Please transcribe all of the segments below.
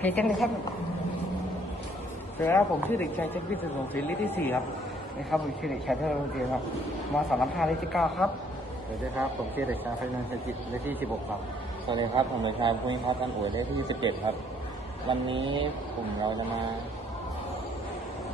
เพลงกันเลยครับสวัสดีครับผมชื่อเด็กชายเจควินสุสงศิลป์เลขที่สี่ครับนะครับผมชื่อเด็กชายเทอร์โรงเรียนครับมสามน้ำพาเลขที่เก้าครับสวัสดีครับผมชื่อเด็กชายพัฒนันท์จิตเลขที่16ครับสวัสดีครับผมเด็กชายภูมิพัฒน์อันอวยเลขที่17ครับ วันนี้กลุ่มเราจะมา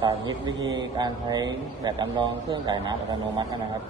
สาธิตวิธีการใช้แบบจำลองเครื่องจ่ายน้ำอัตโนมัติกันนะครับ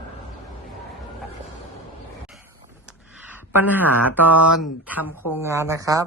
ปัญหาตอนทำโครงงานนะครับ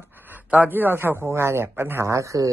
ตอนที่เราทำโครงงานเนี่ย ปัญหาคือ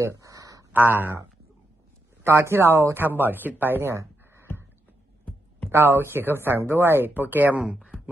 อ่า ตอนที่เราทำบอร์ดคิดไปเนี่ย เราเขียนคำสั่งด้วยโปรแกรม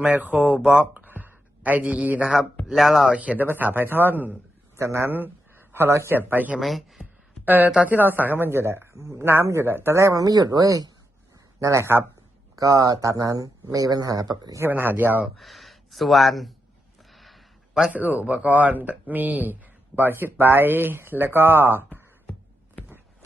Microblock IDE นะครับ แล้วเราเขียนด้วยภาษา Python จากนั้นพอเราเขียนไปใช่ไหม เออ ตอนที่เราสั่งให้มันหยุดอะน้ำมันหยุดอะตอนแรกมันไม่หยุดเว้ย นั่นแหละครับ ก็ตามนั้นไม่มีปัญหาแค่ปัญหาเดียว ส่วนวัสดุอุปกรณ์มี บอร์ดชิดไบต์แล้วก็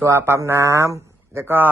ตัวปั๊มน้ำแล้วก็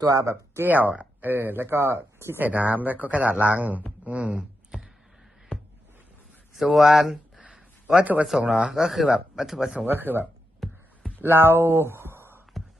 ตัวแบบแก้วเออ แล้วก็ที่ใส่น้ำแล้วก็กระดาษลัง อืม ส่วนวัตถุประสงค์เหรอ ก็คือแบบวัตถุประสงค์ก็คือแบบ เรา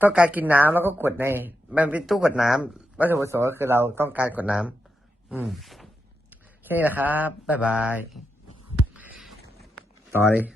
ต้องการกินน้ำแล้วก็กดใน มันเป็นตู้กดน้ำวัตถุประสงค์ก็คือเราต้องการกดน้ำอืมแค่นี้แหละครับบ๊ายบายต่อเลย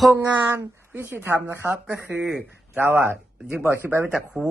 โครงงานวิธีทำนะครับก็คือ เราอะยึดบอร์ดคลิปไว้จากครู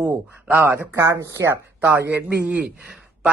เราอะทำการเขียนต่อ USB ไป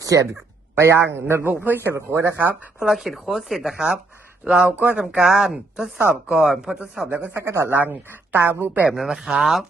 เขียนไปยังโน้ตบุ๊กเพื่อเขียนโค้ดนะครับพอเราเขียนโค้ดเสร็จนะครับ เราก็ทำการทดสอบก่อนพอทดสอบแล้วก็สร้างกระดาษลังตามรูปแบบนั้นนะครับ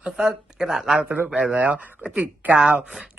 พอสร้างกระดาษลังตามรูปแบบแล้ว ก็ติดกาว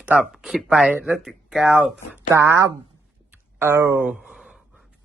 ตับคิดไปแล้วติดกาวตาม เออ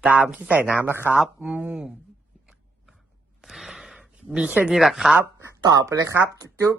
ตามที่ใส่น้ำนะครับ อืม มีแค่นี้แหละครับ ตอบไปเลยครับ จุ๊บ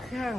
เครื่อง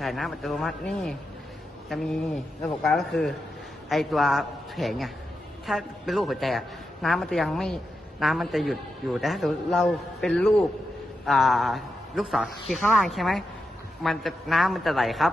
จ่ายน้ำอัตโนมัตินี่ จะมีระบบการก็คือ ไอตัวแผงอะถ้าเป็นรูปหัวใจอะน้ำมันจะยังไม่น้ำมันจะหยุดอยู่แต่ถ้าเราเป็นรูปลูกศรที่ข้างล่างใช่ไหมมันจะน้ำมันจะไหลครับ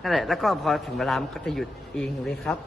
นั่นแหละแล้วก็พอถึงเวลามันก็จะหยุดเองเลยครับ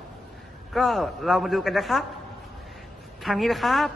ก็เรามาดูกันนะครับ ทางนี้นะครับ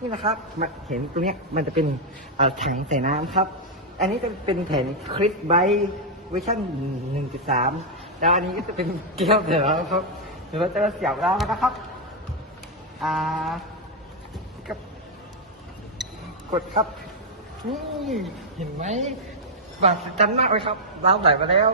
นี่นะครับมาเห็นตรงเนี้ยมันจะเป็นเอ่อถังใส่น้ำครับ อันนี้จะเป็นแผ่นคริสไบเวอร์ชันหนึ่งจุดสามแล้วอันนี้ก็จะเป็นแก้วใส่น้ำครับเดี๋ยวเราจะเสียบน้ำนะครับ อ่ากับกดครับ นี่เห็นไหมบาดจันมากเลยครับน้ำไหลมาแล้ว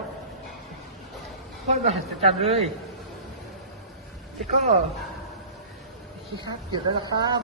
โคตรบาดจันเลยแล้วก็ โอเคครับหยุดแล้วนะครับ